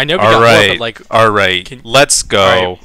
I know we All got more, right. but like, All right. Can- Let's go. All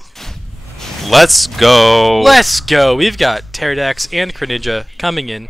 Let's go. let's go. We've got Teridax and Chrininja coming in.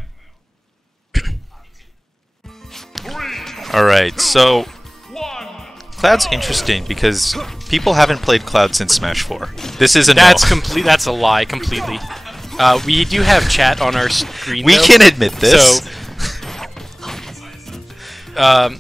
All right. So Cloud's interesting because people haven't played Cloud since Smash 4. This is a That's no. complete. That's a lie completely. Uh, we do have chat on our screen. we though. can admit this. So, um,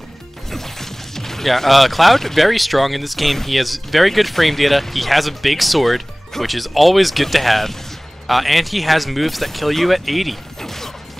yeah, uh, Cloud very strong in this game. He has very good frame data. He has a big sword, which is always good to have, uh, and he has moves that kill you at 80,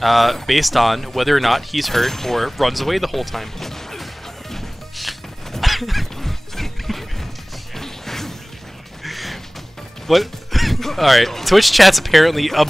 uh, based on whether or not he's hurt or runs away the whole time. what? All right, Twitch chat's apparently a,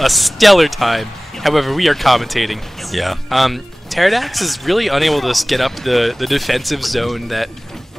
a stellar time. However, we are commentating. yeah. Um, Teridax is really unable to get up the, the defensive zone that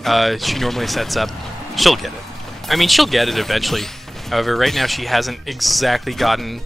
uh, she normally sets up. She'll get it. I mean, she'll get it eventually. However, right now she hasn't exactly gotten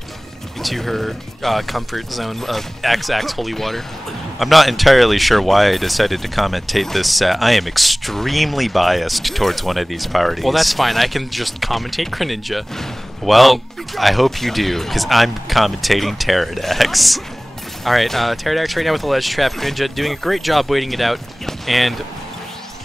into her uh, comfort zone of XX Holy Water. I'm not entirely sure why I decided to commentate this set. I am extremely biased towards one of these parties. Well, that's fine. I can just commentate Chrininja. Well, I hope you do, because I'm commentating Teridax. All right, uh, Teridax right now with the ledge trap. Ninja doing a great job waiting it out, and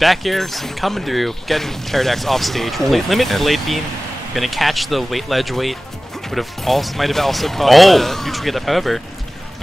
back air coming through, getting Teridax off stage. Blade, limit And- blade beam, gonna catch the weight ledge weight. Would have also might have also caught Oh. uh, neutral get up. However,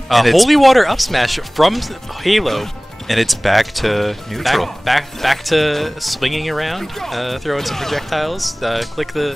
uh, holy water up smash from Halo. And it's back to neutral. Back, back, back to swinging around, uh, throwing some projectiles. Uh, click the.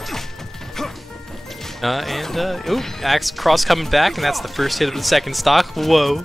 Uh, and, uh, ooh, Axe Cross coming back, and that's the first hit of the second stock. Whoa.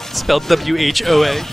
Spelled W H O A.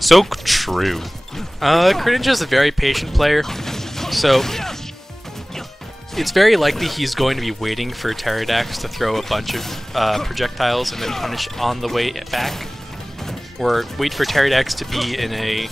So true. Uh, Chrininja's a very patient player, so it's very likely he's going to be waiting for Teridax to throw a bunch of uh, projectiles and then punish on the way back, or wait for Teridax to be in a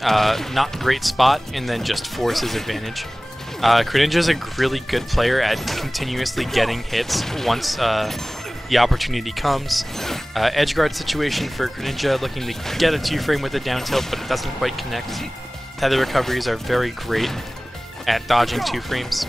uh, not great spot and then just force his advantage. Uh, Chrininja's a really good player at continuously getting hits once uh, the opportunity comes. Uh, edge guard situation for Chrininja, looking to get a two frame with a down tilt, but it doesn't quite connect. Tether recoveries are very great at dodging two frames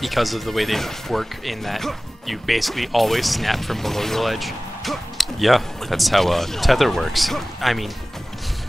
because of the way they work in that you basically always snap from below the ledge. Yeah, that's how uh, tether works. I mean,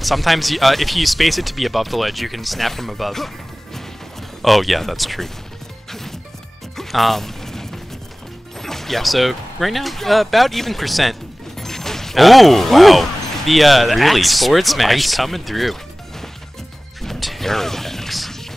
sometimes you, uh, if you space it to be above the ledge, you can snap from above. Oh yeah, that's true. Um, yeah, so right now, uh, about even percent. oh wow, The, uh, the Really axe forward smash spicy. coming through. Teridax.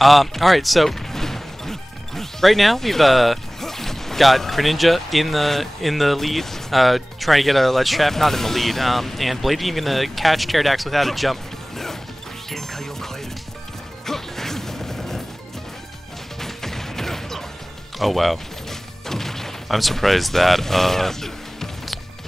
Um, alright, so right now we've uh, got Chrininja in the in the lead, uh, trying to get a ledge trap, not in the lead, um, and Blade Beam gonna catch Teridax without a jump. Oh wow. I'm surprised that uh,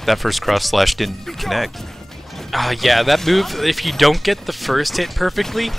that first cross slash didn't connect. Uh, yeah, that move, if you don't get the first hit perfectly,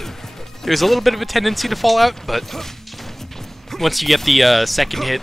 there's a little bit of a tendency to fall out, but once you get the uh, second hit,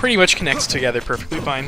pretty much connects together perfectly fine.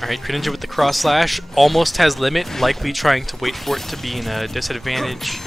Alright, Chrininja with the cross slash, almost has limit, likely trying to wait for it to be in a disadvantage.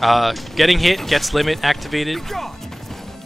Uh, getting hit, gets limit activated.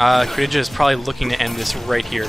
Uh, Chrininja is probably looking to end this right here,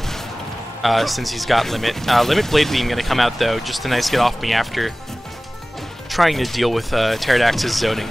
uh, since he's got limit. Uh, limit Blade Beam gonna come out though, just a nice get off me after trying to deal with uh, Teridax's zoning.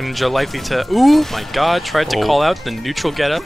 Likely to, ooh my god, tried to Oh. call out the neutral getup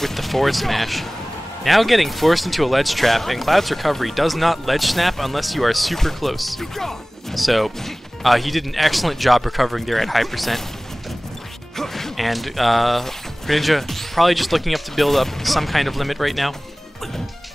with the forward smash. Now getting forced into a ledge trap, and Cloud's recovery does not ledge snap unless you are super close. So, uh, he did an excellent job recovering there at high percent. And uh, Chrininja probably just looking up to build up some kind of limit right now.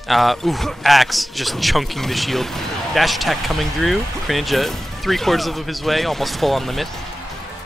Uh, ooh, Axe just chunking the shield. Dash attack coming through. Chrininja three quarters of his way, almost full on limit.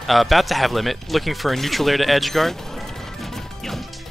Uh, about to have limit, looking for a neutral air to edge guard.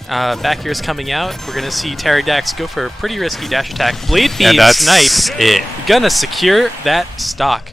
Uh, back here is coming out. We're gonna see Teridax go for a pretty risky dash attack. Blade beam snipe. it. Gonna secure that stock.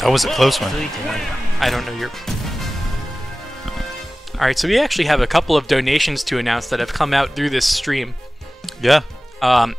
That was a close one. I don't know your. Alright, so we actually have a couple of donations to announce that have come out through this stream. Yeah. Um,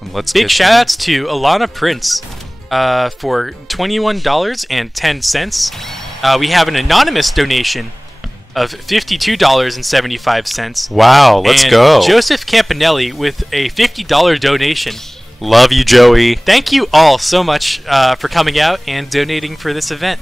And let's big get shout outs to Alana Prince uh, for $21.10. Uh, we have an anonymous donation of $52.75. Wow, let's and go. Joseph Campanelli with a $50 donation. Love you, Joey. Thank you all so much uh, for coming out and donating for this event.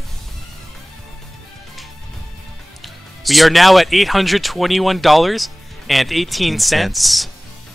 We are now at $821.18.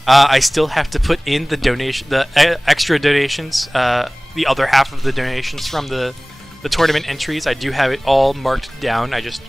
Uh, I still have to put in the donation, the uh, extra donations, uh, the other half of the donations from the the tournament entries. I do have it all marked down. I just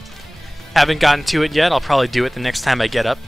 haven't gotten to it yet. I'll probably do it the next time I get up.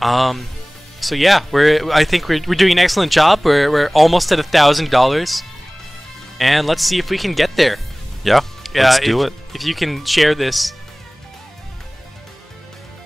Um, so yeah, we're I think we're, we're doing an excellent job. We're we're almost at a thousand dollars, and let's see if we can get there. Yeah, Yeah, let's do it. If you can share this.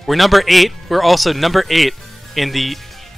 We're number eight. We're also number eight in the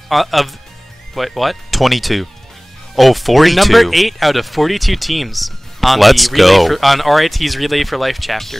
uh, of what what 22. Oh, 42. number eight out of 42 teams on Let's the relay go. For, on RIT's Relay for Life chapter.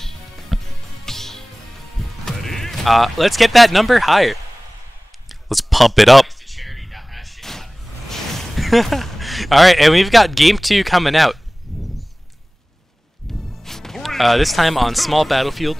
Uh, let's get that number higher. Let's pump it up. All right, and we've got game two coming out. Uh, this time on small battlefield.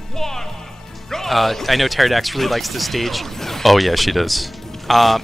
Uh, I know Teridax really likes this stage. Oh yeah, she does. Um,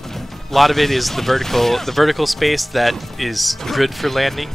a lot of it is the vertical, the vertical space that is good for landing,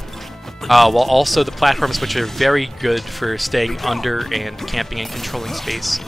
uh, while also the platforms which are very good for staying under and camping and controlling space.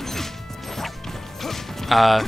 Uh,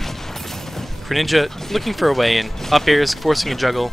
Chrininja looking for a way in. Up airs, forcing a juggle.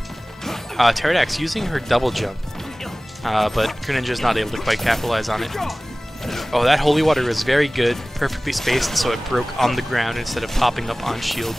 Uh, Teridax using her double jump, uh, but Chrininja is not able to quite capitalize on it. Oh, that holy water was very good, perfectly spaced, so it broke on the ground instead of popping up on shield.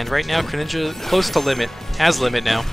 And right now, Chrininja close to limit, has limit now.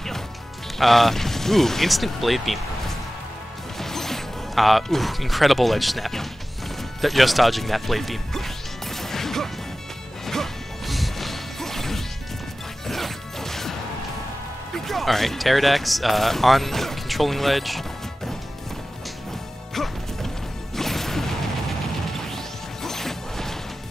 Uh, ooh, instant blade beam. Uh, ooh, incredible edge snap. Th- Just dodging that blade beam. Alright, Teridax uh, on controlling ledge.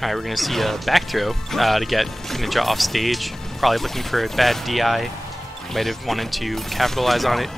Alright, we're gonna see a back throw uh, to get Chrininja off stage. Probably looking for a bad DI. Might have wanted to capitalize on it.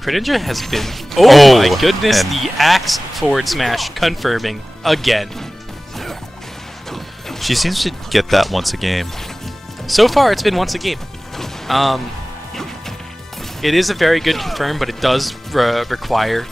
Chrininja has been. Oh, Oh, my goodness! The axe forward smash confirming again. She seems to get that once a game. So far, it's been once a game. Um, it is a very good confirm, but it does re require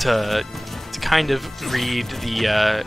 to to kind of read the uh,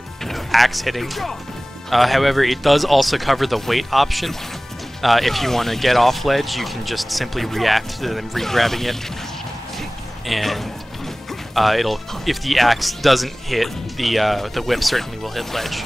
axe hitting. Uh, however, it does also cover the weight option. Uh, if you want to get off ledge, you can just simply react to them re-grabbing it, and uh, it'll. If the axe doesn't hit, the uh, the whip certainly will hit ledge.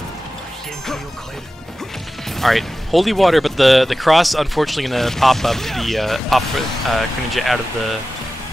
Alright, Holy Water, but the, the cross unfortunately gonna pop up the uh, pop uh, Chrininja out of the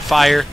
fire,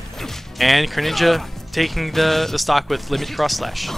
and Chrininja taking the, the stock with Limit Cross Slash.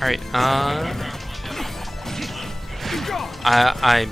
Alright, uh... I, I,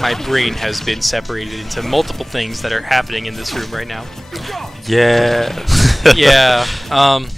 my brain has been separated into multiple things that are happening in this room right now. Yeah. yeah, um...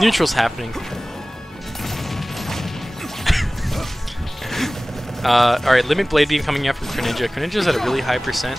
Neutral's happening. uh, alright, Limit Blade Beam coming out from Chrininja. Chrininja's at a really high percent.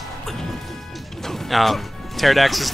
Um, Teridax is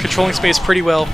controlling space pretty well.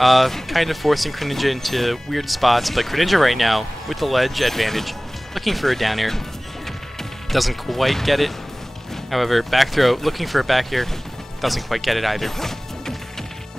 Uh, kind of forcing Chrininja into weird spots, but Chrininja right now, with the ledge advantage, looking for a down air. Doesn't quite get it. However, back throw, looking for a back air, doesn't quite get it either.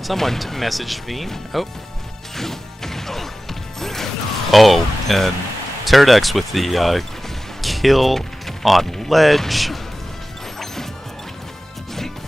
Someone messaged me. Oh, Oh, and Teridax with the uh, kill on ledge.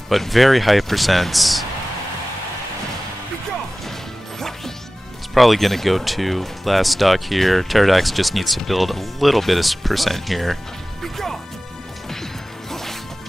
But very high percents. Probably going to go to last stock here. Teridax just needs to build a little bit of percent here.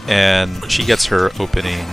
And she gets her opening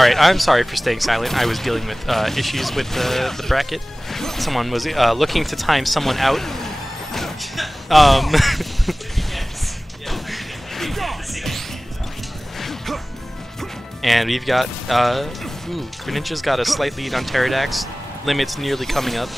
Alright, I'm sorry for staying silent. I was dealing with uh, issues with the, the bracket. Someone was uh, looking to time someone out. Um, and we've got, uh, ooh, Chrininja's got a slight lead on Teridax. Limits nearly coming up.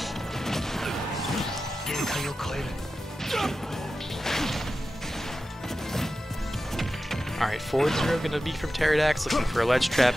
Alright, forward zero gonna be from Teridax, looking for a ledge trap.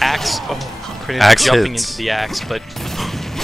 Axe. Oh, Chrininja Axe jumping hits. into the axe, but.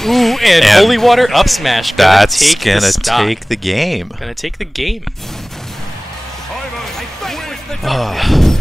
Ooh, and, And Holy Water up smash. Gonna That's take gonna the take the game. Gonna take the game.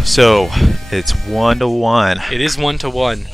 So it's one to one. It is one to one.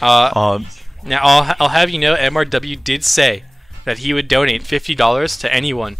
Uh, Um, now I'll, I'll have you know, MRW did say that he would donate fifty dollars to anyone,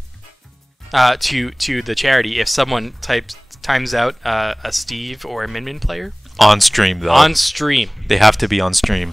uh, to to the charity if someone types times out uh, a Steve or a Min Min player on stream though. on stream. they have to be on stream.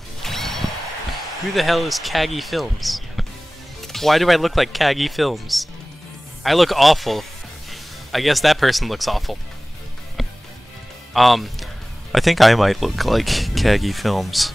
Who the hell is Kagi Films? Why do I look like Kagi Films? I look awful. I guess that person looks awful. Um, I think I might look like Kagi Films.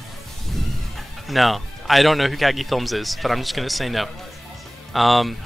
no. I don't know who Kagi Films is, but I'm just gonna say no. Um,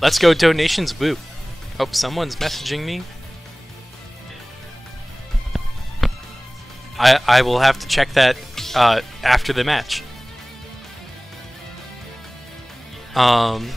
let's go donations boo. Hope someone's messaging me. I I will have to check that uh, after the match. Um,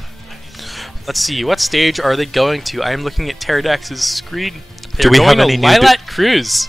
let's see. What stage are they going to? I am looking at Teridax's screen. They're Do we going have to any new Lylat Cruise?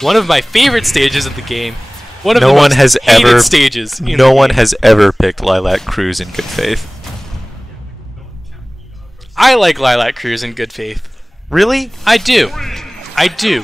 One of my favorite stages of the game. One of No the one has ever- stages. No one game. has ever picked Lylat Cruise in good faith. I like Lylat Cruise in good faith. Really? I do. I do.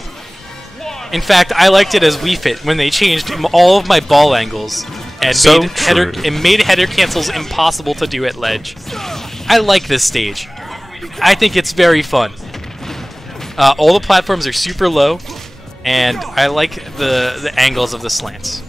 In fact, I liked it as Wii Fit when they changed all of my ball angles and So made header true. and made header cancels impossible to do at ledge. I like this stage. I think it's very fun. Uh, all the platforms are super low, and I like the the angles of the slants.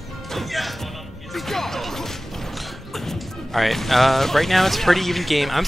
All right, uh, right now it's a pretty even game. I'm.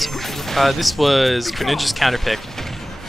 Uh, this was Chrininja's counter pick.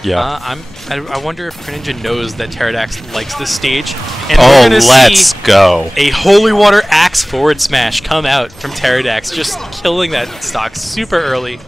Yeah. Uh, I'm. I, I wonder if Chrininja knows that Teridax likes this stage, and we're oh, gonna let's go. a Holy Water Axe forward smash come out from Teridax, just killing that stock super early.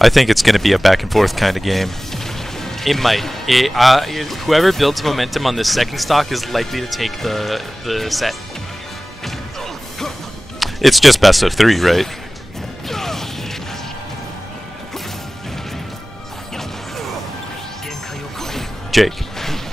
I think it's going to be a back and forth kind of game. It might. It, uh, it- whoever builds momentum on this second stock is likely to take the the set. It's just best of three, right? Jake.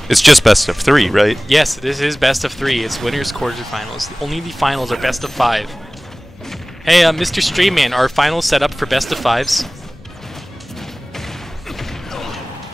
It's just best of three, right? Yes, this is best of three. It's winners quarterfinals. Only the finals are best of five. Hey, uh, Mr. Streamman, are finals set up for best of fives?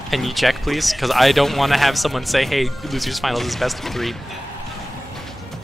Can you check, please? Because I don't want to have someone say, "Hey, losers finals is best of three.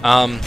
Um.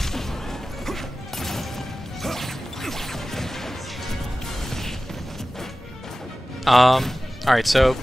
Um. All right, so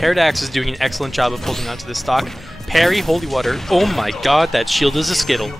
Teridax is doing an excellent job of holding onto this stock. Parry, Holy Water. Oh my god, that shield is a skittle.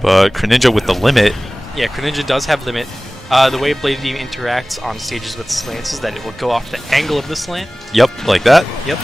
But Chrininja with the limit. Yeah, Chrininja does have limit. Uh, the way Blade Beam interacts on stages with slants is that it will go off the angle of the slant. Yep, like that. Yep.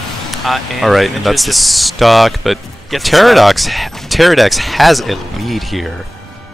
Uh, and All right, and that's the stock. But Teridax, Teridax has a lead here.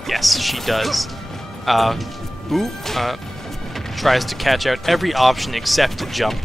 Yes, she does. Uh, ooh, uh, tries to catch out every option except to jump.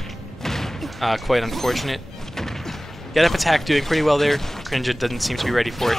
Uh, quite unfortunate. Get up attack doing pretty well there. Chrininja doesn't seem to be ready for it.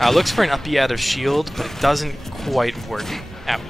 Uh, looks for an up out of shield, but it doesn't quite work out.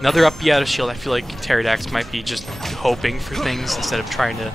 Another up out of shield. I feel like Teridax might be just hoping for things instead of trying to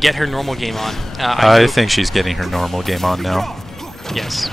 get her normal game on. Uh, I hope- think she's getting her normal game on now. Yes.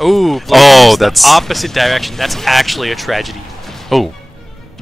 Ooh, Oh, that's- opposite direction. That's actually a tragedy. Oh,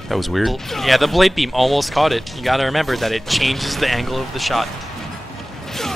that was weird. Yeah, the blade beam almost caught it. You gotta remember that it changes the angle of the shot.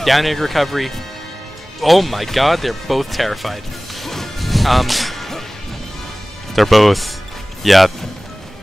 Down air recovery. Oh my god, they're both terrified. Um, They're both. Yeah,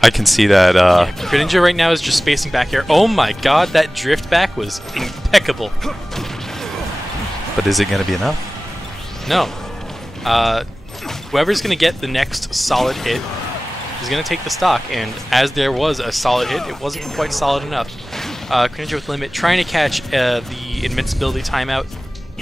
I can see that. Uh, yeah, Chrininja right now is just spacing back here. Oh my god, that drift back was impeccable. But is it going to be enough? No. Uh, whoever's going to get the next solid hit is going to take the stock, and as there was a solid hit, it wasn't quite solid enough. Uh, Chrininja with limit, trying to catch uh, the invincibility timeout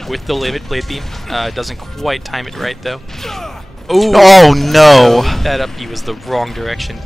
with the limit blade beam. Uh, doesn't quite time it right though. Ooh. Oh no! That up B was the wrong direction.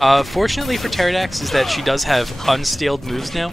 Uh, fortunately for Teridax is that she does have unstaled moves now.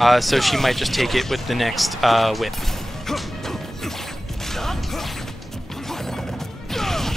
Uh, so she might just take it with the next uh, whip.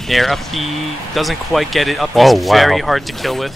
Nair up B doesn't quite get it. Up B Oh, is wow. very hard to kill with,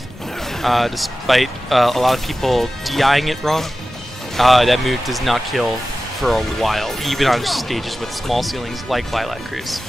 uh, despite uh, a lot of people DIing it wrong. Uh, that move does not kill for a while, even on stages with small ceilings like Lylat Cruise.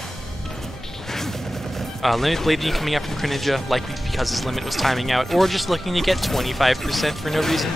Uh, limit Blade coming up from Chrininja, likely because his limit was timing out, or just looking to get 25% for no reason.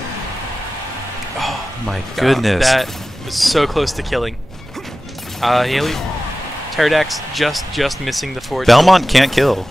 Oh my God, goodness. that was so close to killing. Uh, Haley, Teridax just just missing the forward. Belmont can't kill.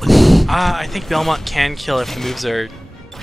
Ah, I think Belmont can kill if the moves are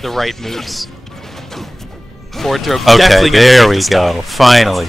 the right moves. Forward throw. Okay, there we stop. go. Finally.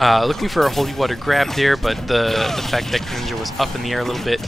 Uh, looking for a holy water grab there, but the the fact that Chrininja was up in the air a little bit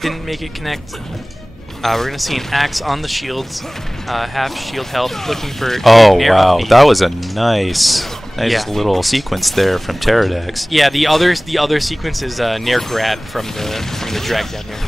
didn't make it connect. Uh, we're gonna see an axe on the shields, uh, half shield health, looking for. Oh wow, that was a nice, nice Yeah. little sequence there from Teridax. Yeah, the other the other sequence is uh, Nair grab from the from the drag down there.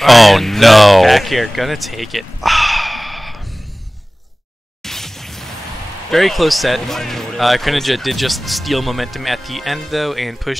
Oh, And no. Back here, gonna take it. Very close set. Uh, Chrininja did just steal momentum at the end though and push